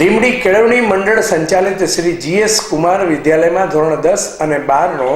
લીમડી કેળવણી મંડળ સંચાલિત શ્રી જીએસ કુમાર વિદ્યાલયમાં ધોરણ દસ અને બારનો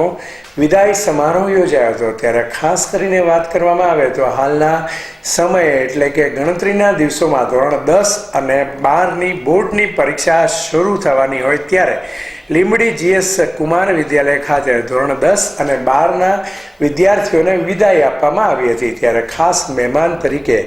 વિદાય સમારોહ યોજાયો હતો. ત્યારે ખાસ કરીને વાત કરવામાં આવે તો હાલના સમયે એટલે કે ગણતરીના દિવસોમાં ધોરણ દસ અને બારની બોર્ડની પરીક્ષા શરૂ થવાની હોય ત્યારે લીમડી જીએસ કુમાર વિદ્યાલય ખાતે ધોરણ દસ અને બારના વિદ્યાર્થીઓને વિદાય આપવામાં આવી હતી. ત્યારે ખાસ મહેમાન તરીકે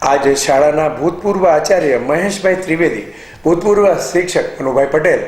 આજે શાળાના ભૂતપૂર્વ આચાર્ય મહેશભાઈ ત્રિવેદી, ભૂતપૂર્વ શિક્ષક Manubhai Patel,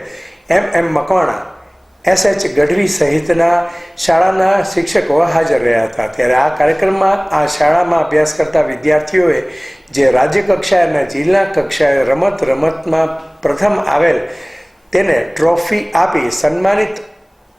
M M Makwana, S H Gadhvi સહિતના શાળાના શિક્ષકો હાજર રહ્યા હતા. ત્યારે આ કાર્યક્રમમાં આ શાળામાં અભ્યાસ કરતા વિદ્યાર્થીઓએ જે રાજ્ય કક્ષાએ અને જિલ્લા કક્ષાએ રમત રમતમાં પ્રથમ આવેલ તેને ટ્રોફી આપી સન્માનિત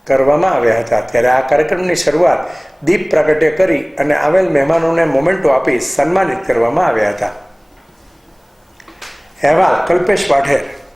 કરવામાં આવ્યા હતા. ત્યારે આ કાર્યક્રમની શરૂઆત દીપ પ્રાગટ્ય કરી અને આવેલ મહેમાનોને મોમેન્ટો આપી સન્માનિત કરવામાં આવ્યા હતા. અહેવાલ કલ્પેશ વાઢેર.